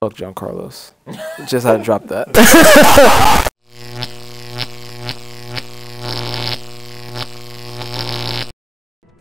Fuck John Carlos. Just had to drop that.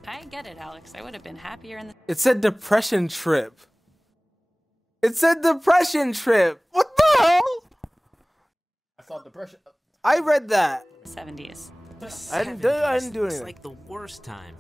I get it, Alex. I would have been happier in the it said depression trip. It said depression trip. What the hell? I saw depression. I read that. 70s. I didn't do- I didn't do It's like the worst time.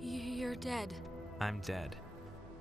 You're dead. I'm dead.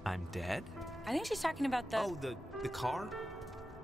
I'm dead? I think she's talking about the. Oh, the the car?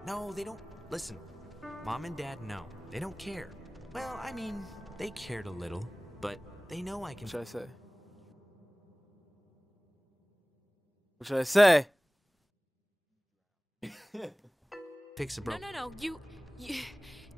No, they don't. Listen, mom and dad know. They don't care. Well, I mean, they cared a little, but they know I can. What should I say? What should I say? fix a No, no, no. You, you,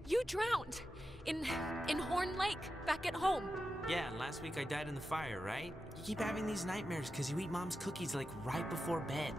you drowned in in Horn Lake back at home. Yeah, and last week I died in the fire, right? You keep having these nightmares because you eat mom's cookies like right before bed.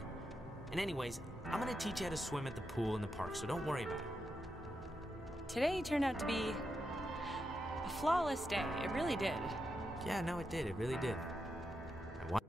And anyways, I'm gonna teach you how to swim at the pool in the park, so don't worry about it. Today turned out to be a flawless day. It really did. Yeah, no, it did. It really did. I want.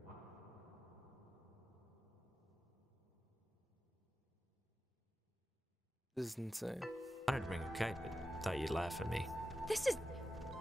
This is insane. I wanted to bring a kite, but thought you'd laugh at me. This is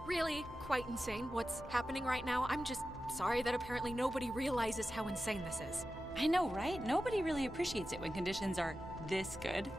really quite insane. What's happening right now? I'm just sorry that apparently nobody realizes how insane this is. I know, right? Nobody really appreciates it when conditions are this good.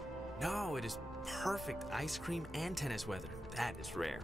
No, it is perfect ice cream and tennis weather. That is rare.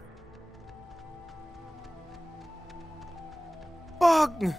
Fuck. Trying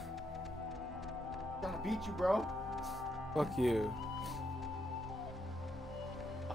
to beat you, bro. Fuck you.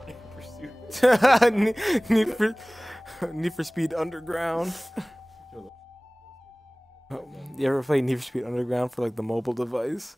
Pursuit. need, need for Need for Speed Underground. Oh, you ever play Need for Speed Underground for like the mobile device?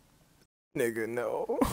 Nigga, no.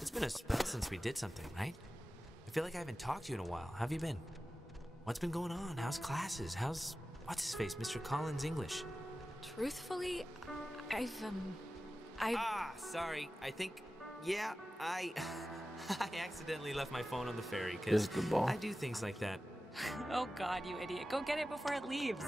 It's been a spell since we did something, right? I feel like I haven't talked to you in a while. How have you been? What's been going on? How's classes? How's what's his face, Mr. Collins English? Truthfully, I've um, I've Ah, sorry. I think yeah, I I accidentally left my phone on the ferry because. I do things like that. Oh god, you idiot. Go get it before it leaves.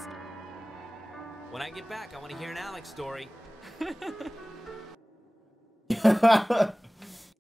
When I get back, I want to hear an Alex story.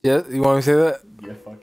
Yeah, you want me to say that? yeah, fuck.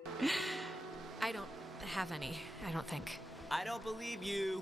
I don't have any. I don't think. I don't believe you.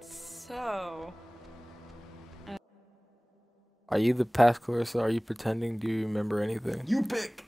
So, uh, Are you the past Clarissa? Are you pretending? Do you remember anything? You pick.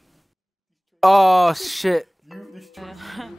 Oh shit! You this choice.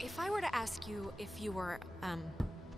If I were to ask you if you were um,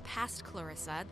past Clarissa,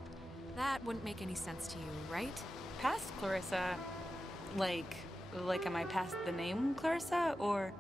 that wouldn't make any sense to you, right? past Clarissa, like, like, am I past the name Clarissa, or?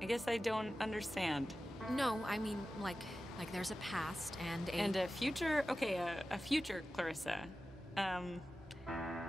I guess I don't understand. No, I mean like like there's a past and a And a future, okay, a, a future Clarissa. Um,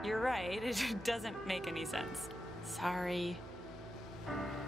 you're right. It doesn't make any sense. Sorry.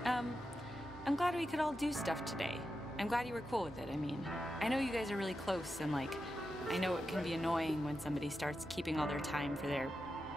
Um, I'm glad we could all do stuff today. I'm glad you were cool with it. I mean, I know you guys are really close, and like, I know it can be annoying when somebody starts keeping all their time for their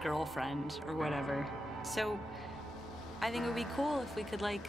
girlfriend or whatever. So, I think it would be cool if we could like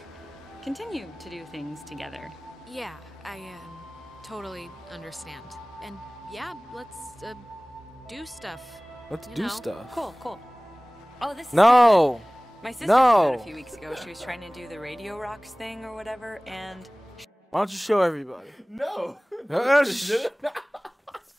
continue to do things together. yeah, I um, totally understand. And yeah, let's uh, do stuff. Let's You do know. stuff. Cool, cool. Oh, this is No. My sister No. did that a few weeks ago. She was trying to do the Radio Rocks thing or whatever, and Why don't you show everybody? No.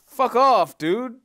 Fuck off, dude.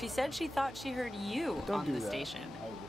she said she thought she heard you Don't on the that. station.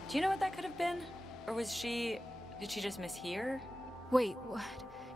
Do you know what that could have been? Or was she. Did she just mishear? Wait, what?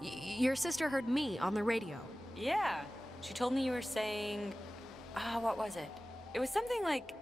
Y- your sister heard me on the radio. Yeah. She told me you were saying. Ah, what was it? It was something like.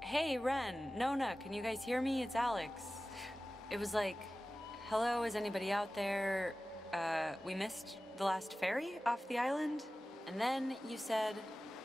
Hey, Ren, Nona, can you guys hear me? It's Alex. It was like, hello, is anybody out there? Uh, we missed the last ferry off the island. And then you said,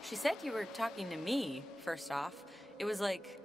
she said you were talking to me, first off. It was like,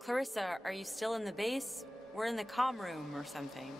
Clarissa, are you still in the base? We're in the comm room or something.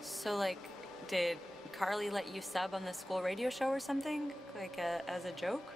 So, like, did Carly let you sub on the school radio show or something? Like, uh, as a joke?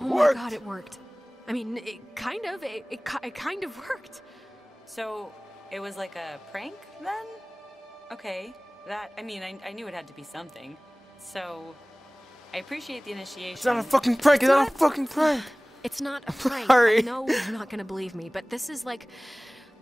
Oh Worked. my god, it worked. I mean, it kind of. It, it, it kind of worked. So it was like a prank then? Okay. That, I mean, I, I knew it had to be something. So I appreciate the initiation. It's not a fucking prank. It's not a fucking prank. It's not a prank. Sorry. I know you're not gonna believe me, but this is like.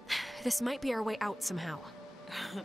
This might be our way out somehow.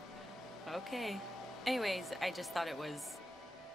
Okay. Anyways, I just thought it was.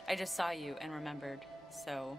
I just saw you and remembered. So.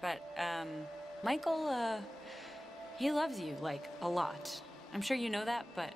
But, um. Michael, uh. He loves you, like, a lot. I'm sure you know that, but.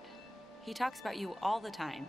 He talks about you all the time.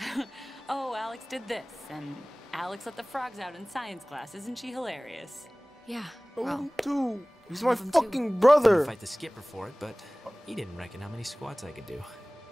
oh, Alex did this, and Alex let the frogs out in science class. Isn't she hilarious? Yeah. Oh, Well, dude, he's my love him too. fucking I'd brother. fight the skipper for it, but he didn't reckon how many squats I could do.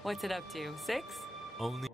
What's it up to? Six? Only.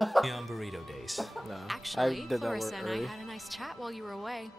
on burrito days. No, actually, I did Clarissa work and early. I had a nice chat while you were away.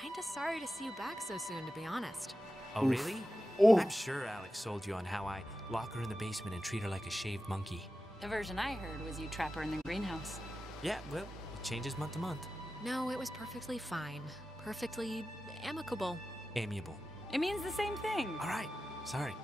Kinda sorry to see you back so soon, to be honest. Oh, really? Oof. I'm sure Alex sold you on how I lock her in the basement and treat her like a shaved monkey. The version I heard was you trap her in the greenhouse. Yeah, well, it changes month to month. No, it was perfectly fine. Perfectly amicable. Amiable. It means the same thing. All right. Sorry.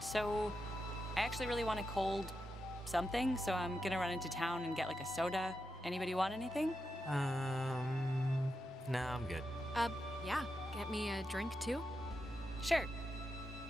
So, I actually really want a cold something, so I'm gonna run into town and get like a soda. Anybody want anything? Um. Nah, I'm good. Uh, yeah. Get me a drink too? Sure.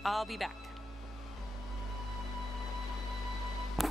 I'll be back.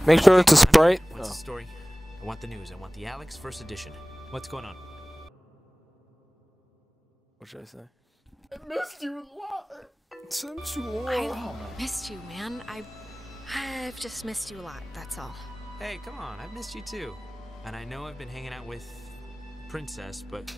Make sure it's a I'm in. sprite. What's Oh. the story? I want the news. I want the Alex first edition. What's going on? What should I say? I missed you a lot. I missed you, man. I, I've just missed you a lot. That's all. Hey, come on. I've missed you too. And I know I've been hanging out with Princess, but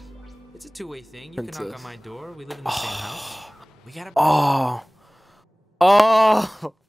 it's a two-way thing. You can knock on my door. We live in the same house. We gotta. Oh. Oh.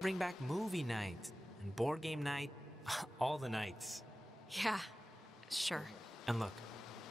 bring back movie night and board game night, all the nights. Yeah, sure. And look,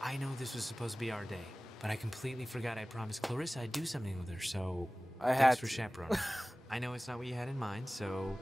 I know this was supposed to be our day, but I completely forgot I promised Clarissa I'd do something with her, so I thanks had for to. chaperoning. I know it's not what you had in mind, so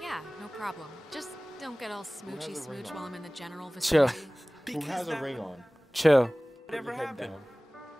Yeah, no problem. Just don't get all smoochy has smooch while I'm in the general Chill. vicinity. Who has a ring on? Chill. Whatever Put your head happened?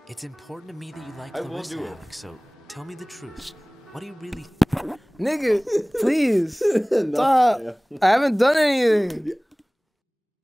It's important to me that you like I will Clarissa, do it. Alex, so tell me the truth. What do you really Nigga, please. Stop. I haven't done anything.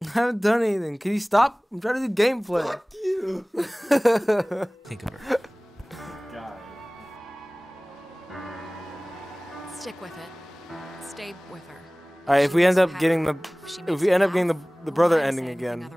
I haven't done anything. Can you stop? I'm trying to do gameplay. Fuck you. think of her? God. Stick with it. Stay with her. Alright, if we end up getting the. If she if makes we end up getting the the brother ending again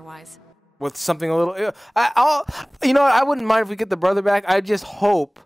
with something a little uh, I I'll you know what, I wouldn't mind if we get the brother back. I just hope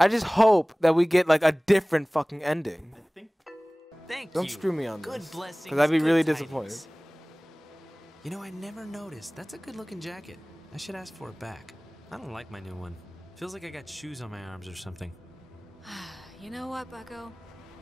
I just hope that we get like a different fucking ending. Thank Don't you. screw me on Good this. blessings. 'Cause I'd be really tidings. disappointed. You know, I never noticed. That's a good-looking jacket. I should ask for it back. I don't like my new one. Feels like I got shoes on my arms or something. You know what, Bucko?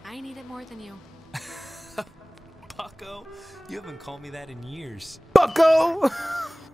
I need it more than you. Bucko, you haven't called me that in years. Bucko!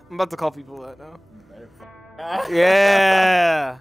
I'm about to call people that now. you better fuck. Yeah.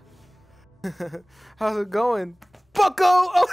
How's it going? Bucko! Oh.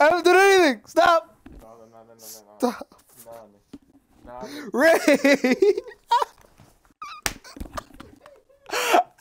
I haven't done anything. Stop. No, no, no, no, no, no. Stop. No, no. Ray.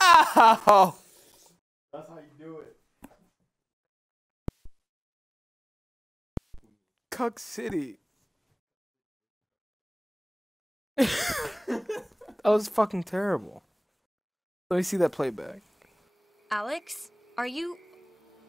Ow. That's how you do it. Cuck City. that was fucking terrible. Let me see that playback. Alex, are you.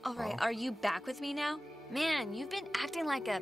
Alright, Oh. are you back with me now? Man, you've been acting like a.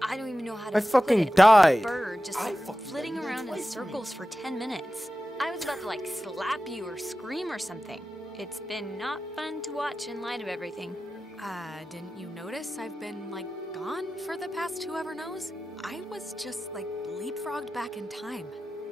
I don't even know how to I put fucking it, like a died. bird just I flitting around in twice to me. circles for 10 minutes. I was about to like slap you or scream or something. It's been not fun to watch in light of everything. Uh, didn't you notice I've been, like, gone for the past whoever knows? I was just, like, leapfrogged back in time.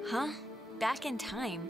Huh? Back in time?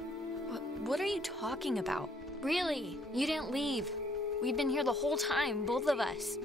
What, what are you talking about? Really? You didn't leave. We've been here the whole time, both of us.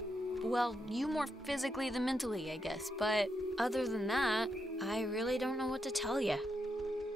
Well, you more physically than mentally, I guess, but other than that, I really don't know what to tell you.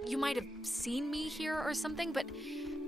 You might have seen me here or something, but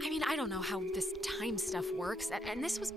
I mean, I don't know how this time stuff works. And, and this was.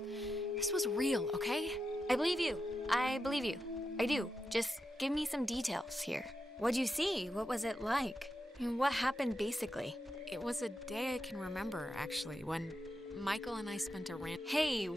This was real, okay? I believe you. I believe you. I do. Just give me some details here. What'd you see? What was it like? And what happened basically? It was a day I can remember, actually, when Michael and I spent a rant. Hey,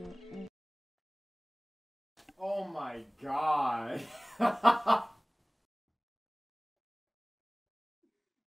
Oh my god.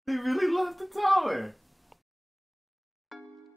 they really left the tower.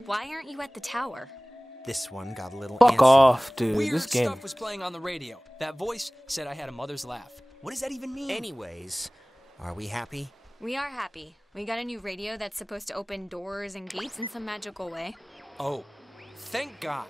Why aren't you at the tower? This one got a little Fuck antsy. off, dude. Weird this game. stuff was playing on the radio. That voice said I had a mother's laugh. What does that even mean? Anyways, are we happy? We are happy. We got a new radio that's supposed to open doors and gates in some magical way. Oh, thank God.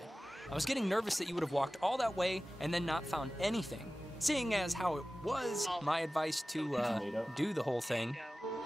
I was getting nervous that you would have walked all that way and then not found anything. Seeing as how it was my advice to uh, do the whole thing.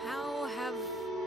How have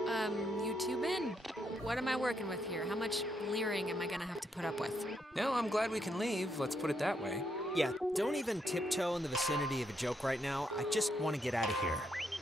um you two been? What am I working with here? How much leering am I gonna have to put up with? No, I'm glad we can leave. Let's put it that way. Yeah, don't even tiptoe in the vicinity of a joke right now. I just want to get out of here.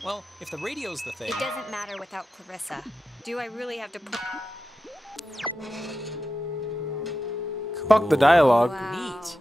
Well, if the radio's the thing. It doesn't matter without Clarissa. Do I really have to put. Fuck the dialogue. Wow. Neat.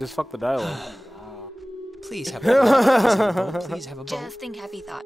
Just fuck the dialogue. Please have a boat. Please have a boat. Just think happy thought.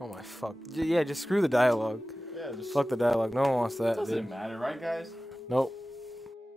oh my fuck. J- Yeah, just screw the dialogue. Yeah, just Fuck the dialogue. No one wants that, doesn't dude. matter, right, guys? Nope.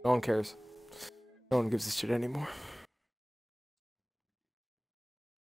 No one cares. No one gives a shit anymore.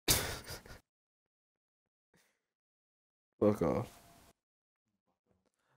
Fuck off.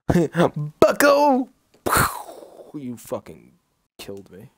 Bucko! You fucking killed me.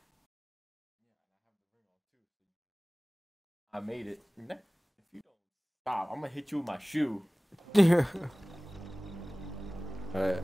I made it. If you don't stop, I'm gonna hit you with my shoe. Alright.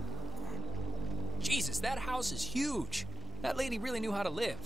Jesus, that house is huge. That lady really knew how to live.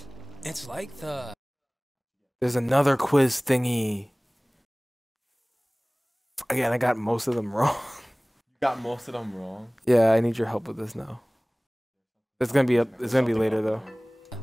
It's like the. There's another quiz thingy. Again, I got most of them wrong. You got most of them wrong. Yeah, I need your help with this now. It's gonna be up. It's gonna be later though.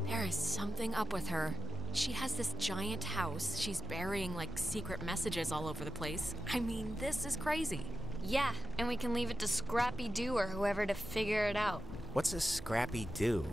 There is something up with her. She has this giant house. She's burying like secret messages all over the place. I mean, this is crazy. Yeah, and we can leave it to Scrappy Doo or whoever to figure it out. What's a Scrappy Doo?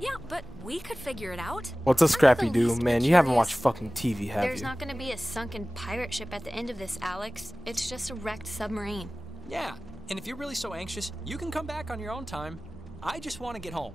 Yeah, but we could figure it out. What's a I'm the Scrappy Doo, man? You haven't watched fucking TV, have There's you? There's not gonna be a sunken pirate ship at the end of this, Alex. It's just a wrecked submarine. Yeah, and if you're really so anxious, you can come back on your own time. I just want to get home.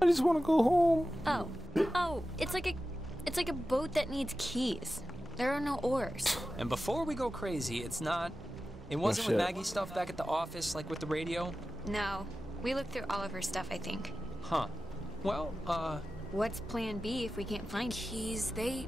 I just want to go home. Oh, oh, it's like a, it's like a boat that needs keys. There are no oars. And before we go crazy, it's not. It wasn't with shit. Maggie's stuff back at the office, like with the radio. No, we looked through all of her stuff. I think. Huh. Well, uh, What's Plan B if we can't find keys? Keys, they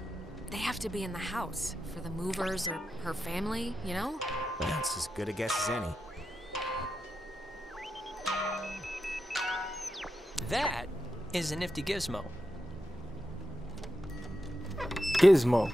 they have to be in the house for the movers or her family, you know? That's as good a guess as any. that is a nifty gizmo. Gizmo.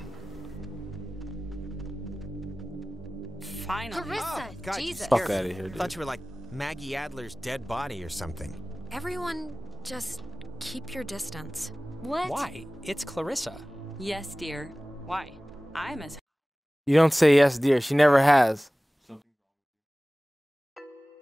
Finally. Clarissa, oh, God, you Jesus. Fuck scared outta me. here, dude. Thought you were like Maggie Adler's dead body or something. Everyone just keep your distance. What? Why? It's Clarissa. Yes, dear. Why? I'm as You don't say yes, dear. She never has.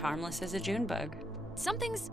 harmless as a June bug. Something's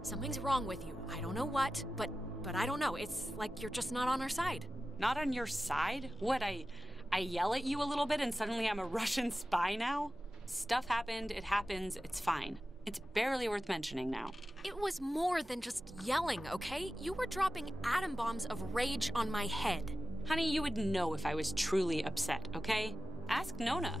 something's wrong with you. I don't know what, but but I don't know. It's like you're just not on our side. Not on your side? What, I I yell at you a little bit and suddenly I'm a Russian spy now? Stuff happened, it happens, it's fine. It's barely worth mentioning now. It was more than just yelling, okay? You were dropping atom bombs of rage on my head. Honey, you would know if I was truly upset, okay? Ask Nona.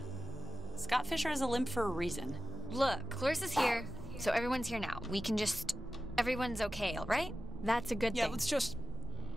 Scott Fisher has a limp for a reason. Look, Clarissa's here, so everyone's here now. We can just, everyone's okay, all right? That's a good Yeah, thing. Yeah, let's just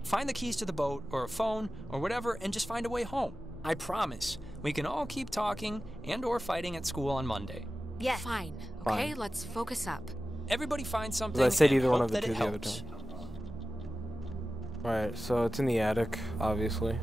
find the keys to the boat or a phone or whatever and just find a way home. I promise. We can all keep talking and or fighting at school on Monday. Yeah. Fine, okay? Fine. Let's focus up. Everybody find something I said and either one of the two the other helps. time. Alright, so it's in the attic, obviously.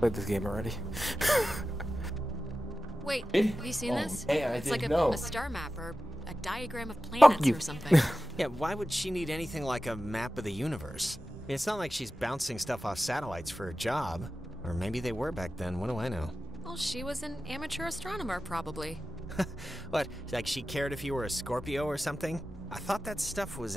Played this game already. Wait, have you seen Oh, this? man, I it's like a, know. a star map or a diagram of planets or something. Yeah, why would she need anything like a map of the universe? I mean, It's not like she's bouncing stuff off satellites for a job. Or maybe they were back then, what do I know? well, she was an amateur astronomer, probably. What, like she cared if you were a Scorpio or something? I thought that stuff was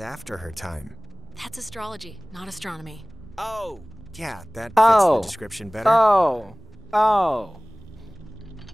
after her time. That's astrology, not astronomy. Oh, yeah, that fits Oh. the description better. Oh. Oh.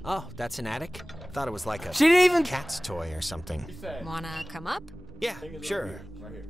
Oh, that's an attic? Thought it was like a She didn't even. cat's toy or something. Wanna come up? Yeah, sure. Right here.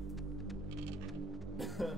Right here.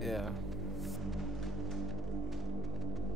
Yeah.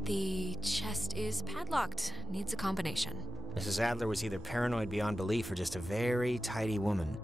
The chest is padlocked. Needs a combination. Mrs. Adler was either paranoid beyond belief or just a very tidy woman.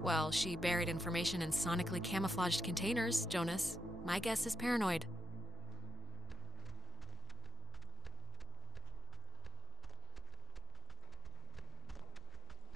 Well, she buried information in sonically camouflaged containers, Jonas. My guess is paranoid.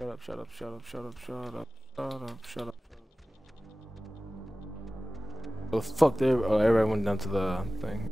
Shut up, shut up, shut up, shut up, shut up, shut up, shut up. Oh fuck! There. Oh, everybody went down to the thing.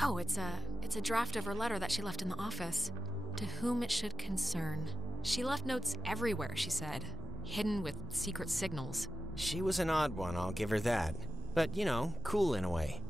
Oh, it's a it's a draft of her letter that she left in the office. To whom it should concern. She left notes everywhere, she said, hidden with secret signals. She was an odd one, I'll give her that. But, you know, cool in a way.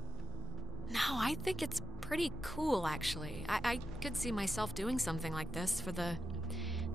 No, I think it's pretty cool, actually. I, I could see myself doing something like this for the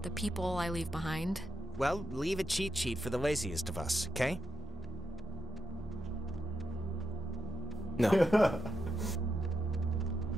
the people I leave behind. Well, leave a cheat sheet for the laziest of us, okay? No.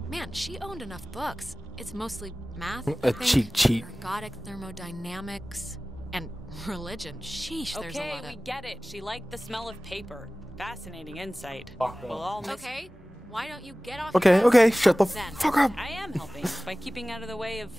Man, she owned enough books. It's mostly math. Mm, a I think, cheat sheet. Ergodic thermodynamics and religion. Sheesh, there's a Okay, lot of. we get it. She liked the smell of paper. Fascinating insight. We'll all miss Okay, why don't you get off? Okay, okay, shut the then? fuck up. I am helping by keeping out of the way of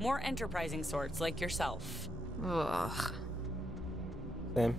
more enterprising sorts like yourself. Ugh. Same.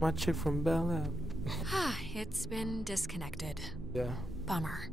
My chick from Bel Air. it's been disconnected. Yeah. Bummer.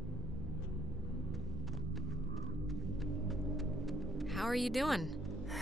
How are you doing?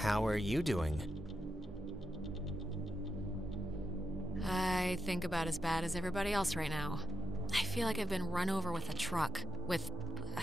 How are you doing? I think about as bad as everybody else right now. I feel like I've been run over with a truck with uh,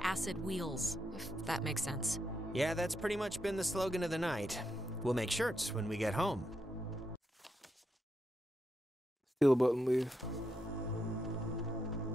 acid wheels, if that makes sense. Yeah, that's pretty much been the slogan of the night. We'll make shirts when we get home. Steal a boat and leave.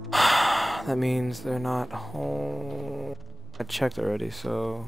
that means they're not home. I checked already, so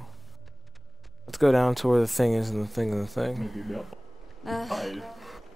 let's go down to where the thing is and the thing and the thing. Maybe up. Uh,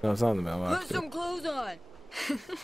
No, it's not in the mailbox. dude. clothes on.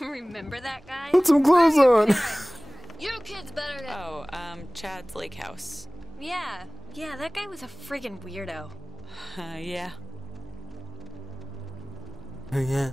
Remember that guy? Put some clothes on. Your kid's better than. Oh, um, Chad's Lake House. Yeah, yeah, that guy was a friggin' weirdo. Uh, yeah. yeah.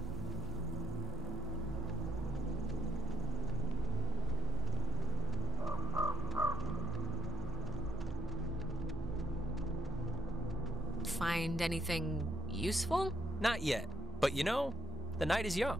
Find anything useful? Not yet. But you know, the night is young.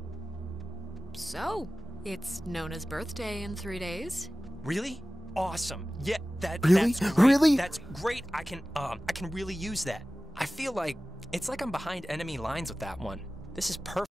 So, it's Nona's birthday in three days. Really? Awesome. Yeah, that Really? that's great. Really? That's great. I can um I can really use that. I feel like it's like I'm behind enemy lines with that one. This is perfect.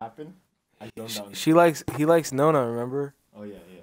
Happen? I zoned out. She likes. He likes Nona. Remember? Oh yeah, yeah.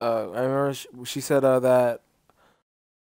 Uh, I remember she, she said uh, that.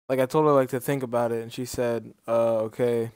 Like I told her like to think about it, and she said, "Uh, okay."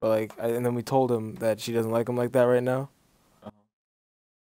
But like, I, and then we told him that she doesn't like him like that right now. Uh-huh.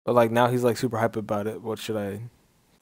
But like now he's like super hype about it. What should I?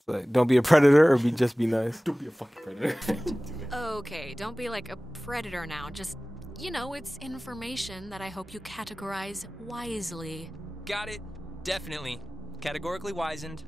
Like, Don't be a predator or be just be nice. Don't be a fucking predator. Okay, don't be like a predator now. Just, you know, it's information that I hope you categorize wisely. Got it. Definitely. Categorically wizened.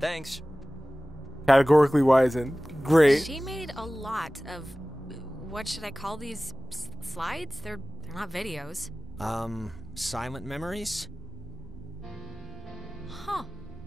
Thanks. Categorically wise and great. She made a lot of. What should I call these s- slides? They're they're not videos. Um, silent memories? Huh.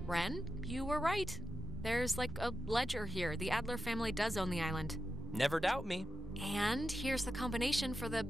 Ren, you were right. There's like a ledger here. The Adler family does own the island. Never doubt me. And here's the combination for the.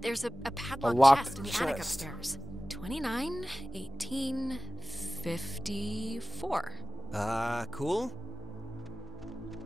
There's a, a padlocked locked chest in the attic upstairs. 29, 18, 54. Uh, cool?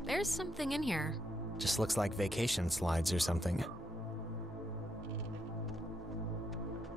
There's something in here. Just looks like vacation slides or something.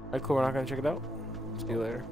Alright, cool. We're not gonna check it out. See you later.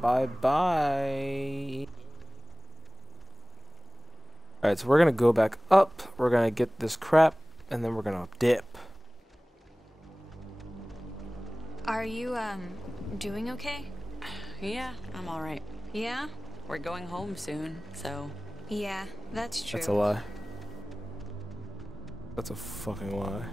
Bye bye. Alright, so we're gonna go back up. We're gonna get this crap, and then we're gonna dip. Are you, um, doing okay? Yeah, I'm alright. Yeah? We're going home soon, so. Yeah, that's true. That's a lie. That's a fucking lie.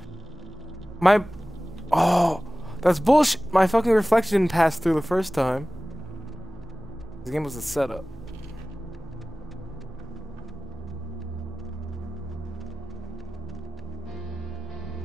My. Oh! That's bullshit! My fucking reflection passed through the first time. This game was a setup.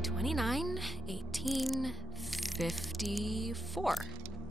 29, 18, 54.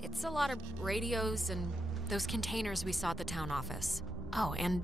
It's a lot of radios and those containers we saw at the town office. Oh, and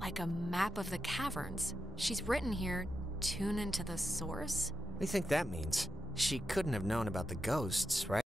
like a map of the caverns. She's written here, tune into the source. What do you think that means? She couldn't have known about the ghosts, right?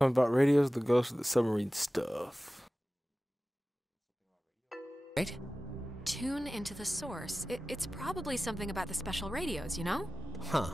Something about radios, the ghost of the submarine stuff. Right? Tune into the source. It, it's probably something about the special radios, you know? Huh.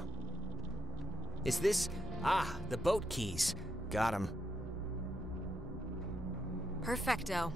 Is this. Ah, the boat keys. Got 'em. Perfecto.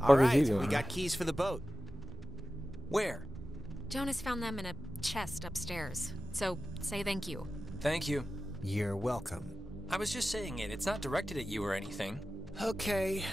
All Fuck is he doing we got keys for the boat. Where? Jonas found them in a chest upstairs. So say thank you. Thank you. You're welcome. I was just saying it. It's not directed at you or anything. Okay.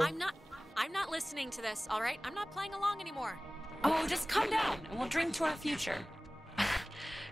I'm not. I'm not listening to this, all right? I'm not playing along anymore. Oh, just come down and we'll drink to our future.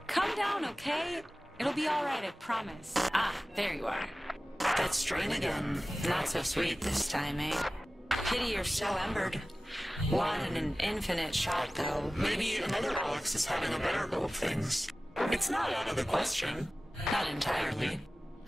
come down, okay? It'll be all right, I promise. Ah, there you are. That strain again. Not so sweet this time, eh? Pity you're so embered. One in an infinite shot, though. Maybe another Alex is having a better go of things. It's not out of the question. Not entirely.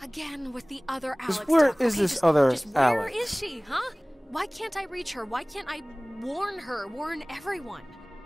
Again with the other Alex. Just where talk, is okay? this Just- other just where Alex? Where is she, huh? Why can't I reach her? Why can't I warn her? Warn everyone?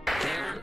They're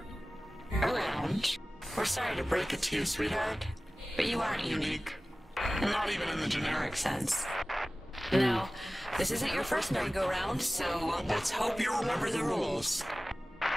around. We're sorry to break it to you, sweetheart, but you aren't unique. Not even in the generic sense. Hmm. Now, this isn't your first merry-go-round, so let's hope you remember the rules.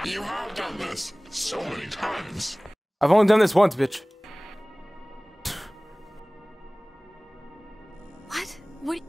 You have done Done this so many times. I've only done this once, bitch.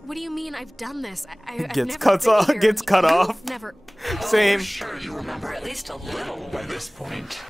What? What do you mean I've done this? I, I, I've Gets never cuts been off- here. gets cut You've off. Never. Same. Sure, you remember remember at least a little. by this point.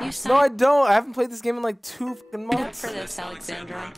You No, signed I don't. I haven't played this game in like two fucking up months. for this, Alexandra.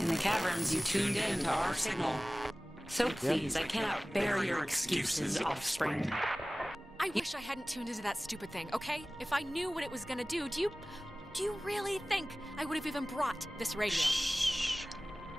In the caverns, you tuned in to our signal. So please, I cannot bear your excuses, offspring. I wish I hadn't tuned into that stupid thing. Okay? If I knew what it was gonna do, do you, do you really think I would have even brought this radio?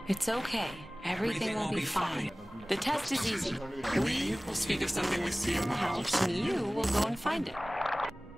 It's okay. Everything, will be fine. The test is easy. We will speak of something we see in the house. And you will go and find it.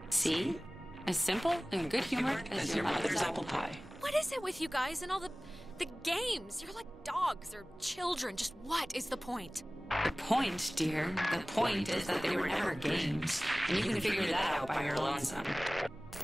See? As simple and good humored as your mother's apple pie. What is it with you guys and all the, the games? You're like dogs or children. Just what is the point? The point, dear, the point is that they were never games, and you can figure that out by your lonesome.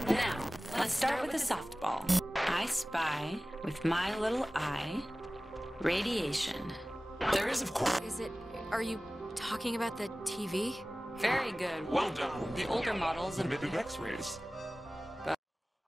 Now, let's start with the softball. I spy, with my little eye, radiation. There is, of course. Is it? Are you talking about the TV? Very good. Well done. The older models and Emitted X-rays.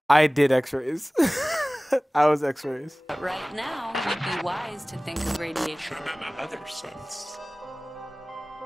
I did X-rays. I was X-rays. But right now, you'd be wise to think of radiation. In another sense.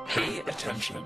Pay attention.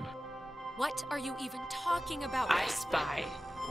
What are you even talking about? I spy.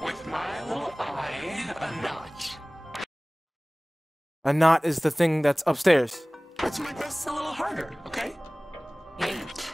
With my little eye, a knot. A knot is the thing that's upstairs. Let's make this a little harder, okay? Eight.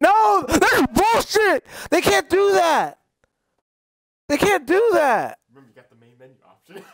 No, that's bullshit. They can't do that. They can't do that. Remember, you got the main menu option.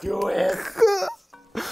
Do it.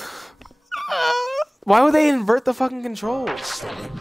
Why would they invert the fucking controls? Seven,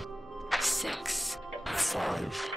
Six. five,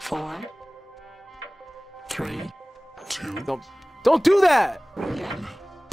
Four. three, two, Don't, don't do that. one.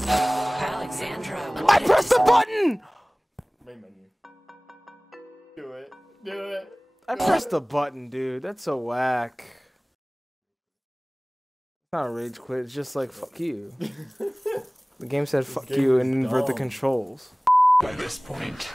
Alexandra. I pressed the button. main menu. Do it. Do it. I pressed the button, dude. That's so whack. It's not a rage quit. It's just like fuck you. The game said fuck game you is and invert the controls. By this point,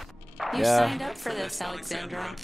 You Yeah. signed up for this, Alexandra.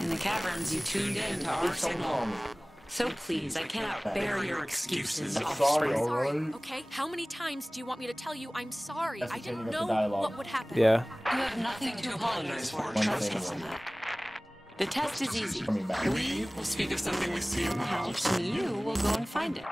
In the caverns, you tuned in to our signal. So please, I cannot bear your excuses, Sorry, offspring. Sorry. alright. Okay. How many times do you want me to tell you I'm sorry? I didn't know what would happen. Yeah. You have nothing to apologize for. Trust thing. us on that. The test is easy. We will speak of something we see in the house. And you will go and find it.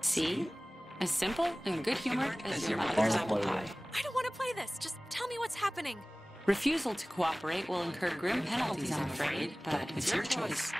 See? As simple and good humored as your mother's apple pie. I don't want to play this. Just tell me what's happening. Refusal to cooperate will incur grim penalties, I'm afraid, but it's your choice.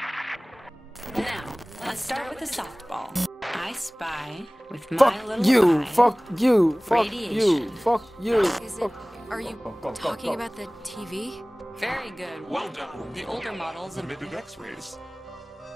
Now, let's start with the softball. I spy with my Fuck little you! eye. Fuck you! Fuck you! Fuck you! Is it. Are you Go, go, go, talking go. about the TV? Very good. Well done. The older models of Emitted X-rays.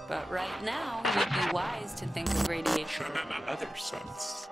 But right now, you'd be wise to think of radiation. In another sense.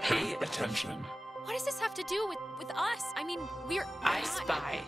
Pay attention. What does this have to do with, with us? I mean, we're. I not- spy.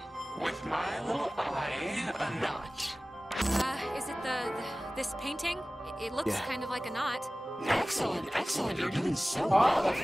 With my little eye, a knot. Uh, is it the, the this painting? It, it looks Yeah. kind of like a knot. Excellent, excellent. You're doing so well.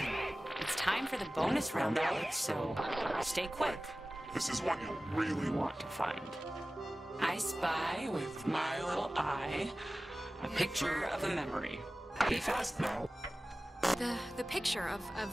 It's time for the bonus round, Alex, so stay quick. This is one you'll really want to find. I spy with my little eye a picture of a memory. Be fast now. The the picture of of.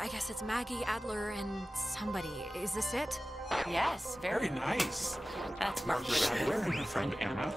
I guess it's Maggie Adler and somebody. Is this it? Yes, very. Very nice. That's Margaret. Where are you, friend Anna?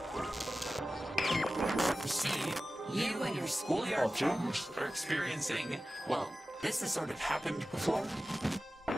See, you and your schoolyard chums are experiencing, well, this has sort of happened before.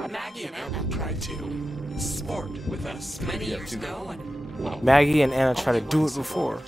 Maggie and Anna tried to sport with us many years ago, and well, Maggie and Anna tried to do it before,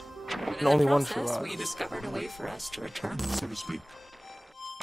and only the one process, survived. we discovered a way for us to return. So to speak.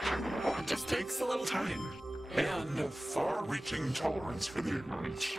It just takes a little time. And a far-reaching tolerance for the ignorant.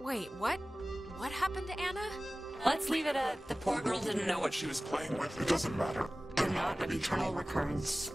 Wait, what? What happened to Anna? Let's leave it at the poor girl didn't know what she was Playing with, it doesn't matter. They're not an eternal recurrence.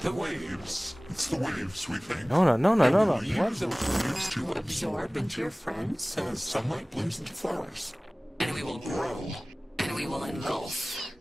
The waves. It's the waves, we think. No, no, no, no, no, no. And we What? use those waves to absorb into your friends as sunlight blooms into flowers. and we will grow, and we will engulf.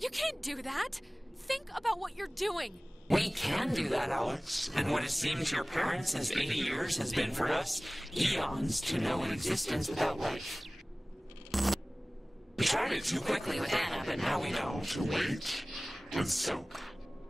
You can't do that. Think about what you're doing. We can do that, Alex. And what it seems your parents as 80 years has been for us eons to know an existence without life. We tried it too quickly with Anna, but now we know. To wait and soak.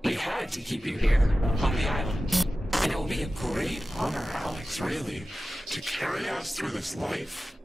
We had to keep you here on the island. And it will be a great honor, Alex, really, To carry us through this life.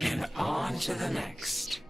and on to the next.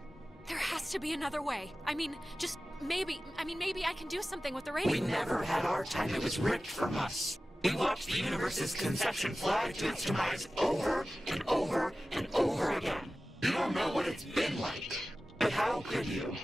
There has to be another way. I mean, just maybe. I mean, maybe I can do something with the radio. We never had our time. It was ripped from us. We watched the universe's conception fly to its demise over and over and over again. You don't know what it's been like. But how could you?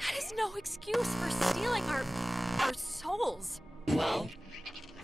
That is no excuse for stealing our our souls. Well,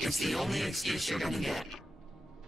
it's the only excuse you're gonna get.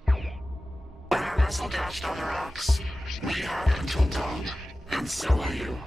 When our vessel dashed on the rocks, We had until dawn, and so will you.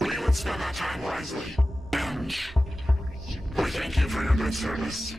We would spend our time wisely. And we thank you for your good service.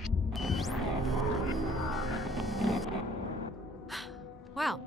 Well,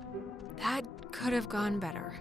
that could have gone better.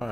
All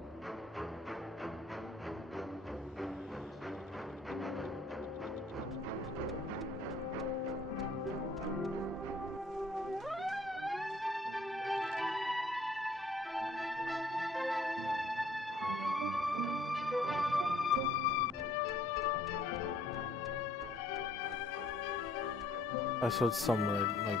right. I saw somewhere like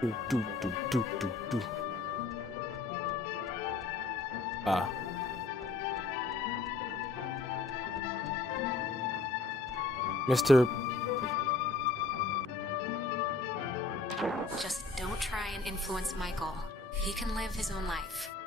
do do do do do do. Ah. Mr. Just don't try and influence Michael. He can live his own life.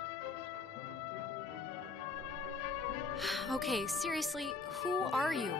Okay, seriously, who are you?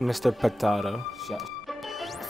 Mr. Potato.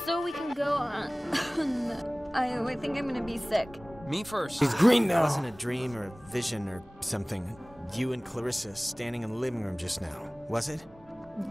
So we can go on. I, I think I'm gonna be sick. Me first. He's green now. It now. wasn't a dream or a vision or something. You and Clarissa standing in the living room just now, was it?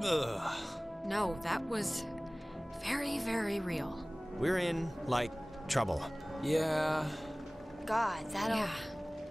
Ugh. No, that was very, very real. We're in, like, trouble. Yeah. God, that'll. Yeah,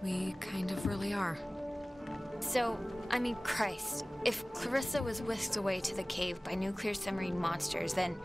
we kind of really are. So, I mean, Christ. If Clarissa was whisked away to the cave by nuclear submarine monsters, then.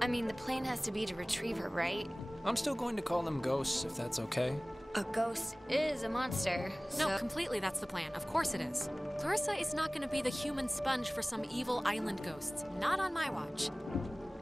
I mean, the plan has to be to retrieve her, right? I'm still going to call them ghosts if that's okay. A ghost is a monster. No, completely that's the plan. Of course it is. Clarissa is not going to be the human sponge for some evil island ghosts. Not on my watch.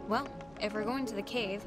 Well, if we're going to the cave.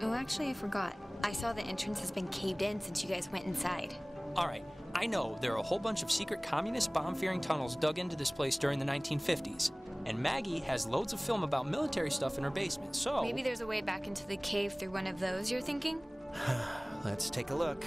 Oh, actually, I forgot. I saw the entrance has been caved in since you guys went inside. All right, I know there are a whole bunch of secret communist bomb-fearing tunnels dug into this place during the 1950s. And Maggie has loads of film about military stuff in her basement, so... Maybe there's a way back into the cave through one of those, you're thinking? Let's take a look.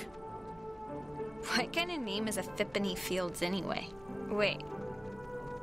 What kind of name is Epiphany Fields anyway? Wait.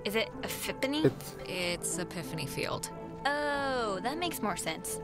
Is it Epiphany? It's It's Epiphany Field. Oh, that makes more sense.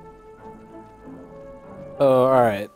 oh, all right.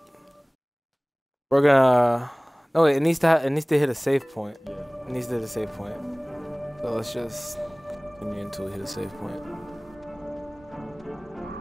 We're gonna. No wait, it needs to. Ha- it needs to hit a save point. Yeah. It needs to hit a save point. So let's just continue until we hit a save point.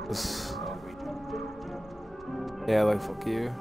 Just- yeah, like fuck you.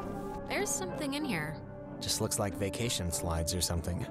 There's something in here. Just looks like vacation slides or something.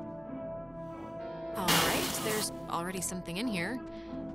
All right, there's already something in here.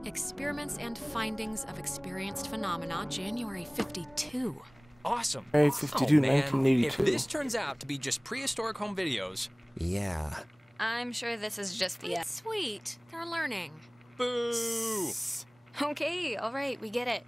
Experiments and findings of experienced phenomena, January 52. Awesome. January Oh, 52, man. 1982. If this turns out to be just prehistoric home videos, Yeah. I'm sure this is just the. It's sweet. They're learning. boo! Okay, alright, we get it.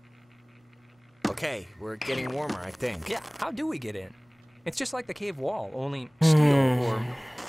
Okay, we're getting warmer, I think. Yeah, how do we get in? It's just like the cave wall, only hmm. steel or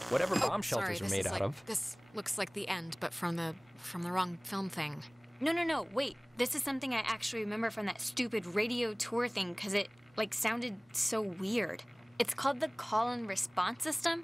whatever oh, bomb Sorry, shelters are this made is out like, of. This looks like the end, but from the from the wrong film thing. No, no, no, wait. This is something I actually remember from that stupid radio tour thing because it, like, sounded so weird. It's called the call and response system.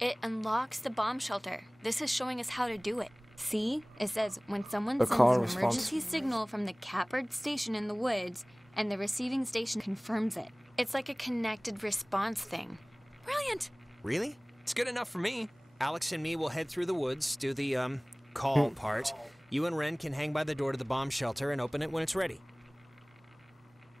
It unlocks the bomb shelter. This is showing us how to do it. See? It says when someone The sends an response. emergency signal from the Catbird station in the woods and the receiving station confirms it. It's like a connected response thing. Brilliant. Really? It's good enough for me. Alex and me will head through the woods, do the um call part. You and Ren can hang by the door to the bomb shelter and open it when it's ready.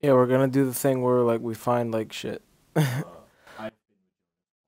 Yeah, we're gonna do the thing where like we find like shit. Uh, I,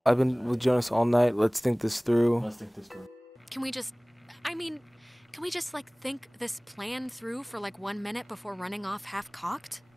I've been with Jonas all night. Let's think this through. let's think this through. Can we just I mean, can we just like think this plan through for like 1 minute before running off half cocked?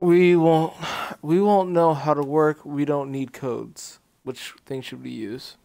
We won't. We won't know how to work. We don't need codes. Which thing should we use?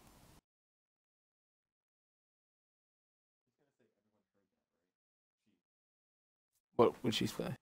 What would she say?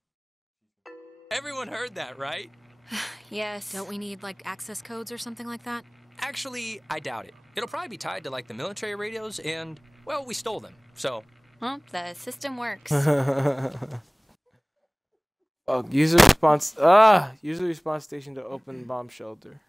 Everyone heard that, right? Yes. Don't we need like access codes or something like that? Actually, I doubt it. It'll probably be tied to like the military radios, and well, we stole them. So Well, the system works. oh, user response. Ah, user response station to open bomb shelter.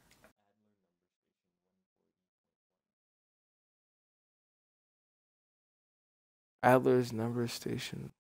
Adler's number station.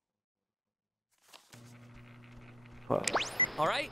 Fuck. All right,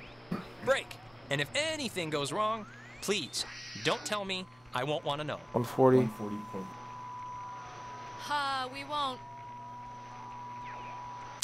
break. And if anything goes wrong, please don't tell me. I won't want to know. 140. 140 point. Uh, we won't.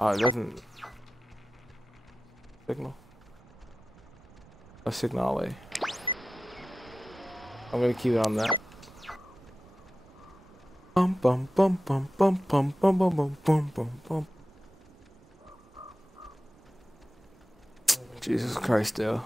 Oh, it doesn't. Signal. A signale. I'm gonna keep it on that. Bum bum bum bum bum bum bum bum bum bum bum bum. Jesus Christ, Dale.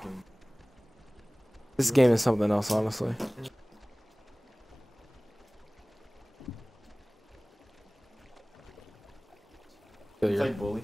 This game is something else, honestly. It's like bully.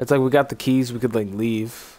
It's like we got the keys, we could like leave,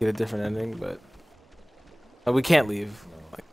get a different ending, but uh, we can't leave. Like,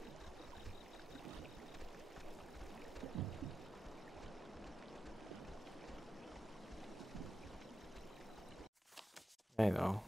I know.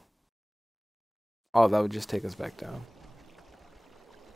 Oh, that would just take us back down.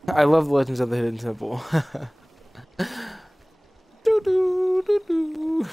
I love the Legends of the Hidden Temple. doo doo doo doo.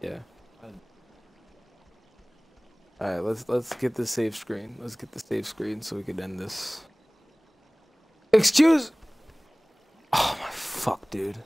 Yeah. All right, let's let's get the save screen. Let's get the save screen so we can end this. Excuse. Oh my fuck, dude.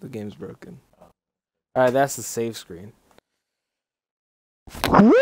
The game's broken. All right, that's the save screen. Woohoo!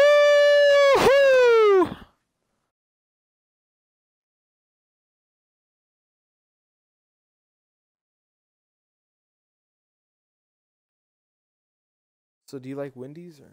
So do you like Wendy's or?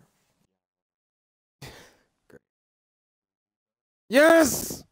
Great. Yes.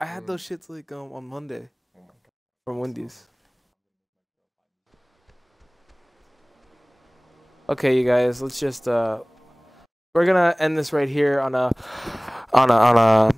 I had those shits like um on Monday my god. from Wendy's. Okay, you guys, let's just uh we're gonna end this right here on a on a on a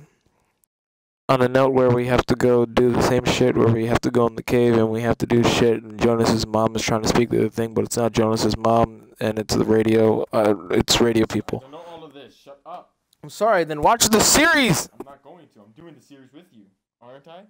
on a note where we have to go do the same shit where we have to go in the cave and we have to do shit and Jonas's mom is trying to speak the other thing but it's not Jonas's mom and it's the radio uh it's radio I people. don't know all of this. Shut up. I'm sorry, then watch the series. I'm not going to. I'm doing the series with you, aren't I?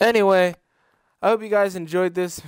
Anyway, I hope you guys enjoyed this.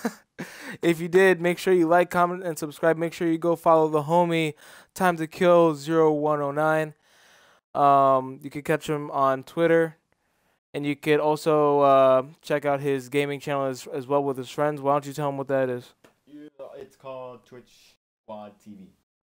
if you did, make sure you like, comment, and subscribe. Make sure you go follow the homie Time to Kill 0109. Um, you can catch him on Twitter. And you could also uh, check out his gaming channel as, as well with his friends. Why don't you tell him what that is? It's called Twitch Squad TV.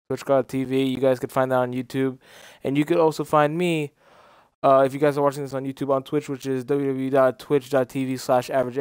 Twitch God TV. You guys could find that on YouTube. And you could also find me, uh, if you guys are watching this on YouTube, on Twitch, which is www.twitch.tv slash average.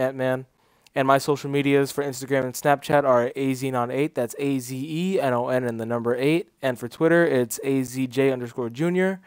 And my social medias for Instagram and Snapchat are AZenon8. That's A Z E N O N and the number 8. And for Twitter, it's AZJ underscore junior.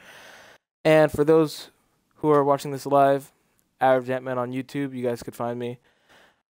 And for those who are watching this live, Average Antman on YouTube, you guys could find me.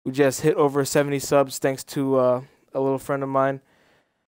We just hit over 70 subs thanks to uh, a little friend of mine.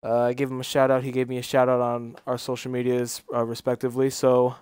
Uh, I gave him a shout out. He gave me a shout out on our social medias, uh, respectively. So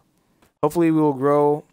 hopefully we will grow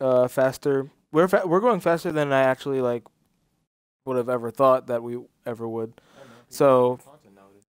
uh, faster. We're fa- we're growing faster than I actually like would have ever thought that we ever would. So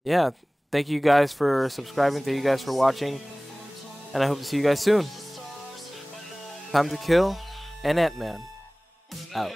yeah, thank you guys for subscribing. Thank you guys for watching, and I hope to see you guys soon. Time to kill and Ant Man out.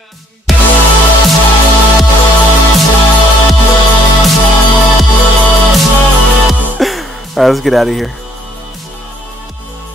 All right, let's get out of here.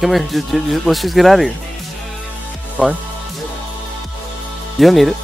Come here, just, just, let's just get out of here. Fine. You don't need it.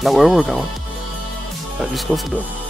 Not where we're going. Right, just close the door.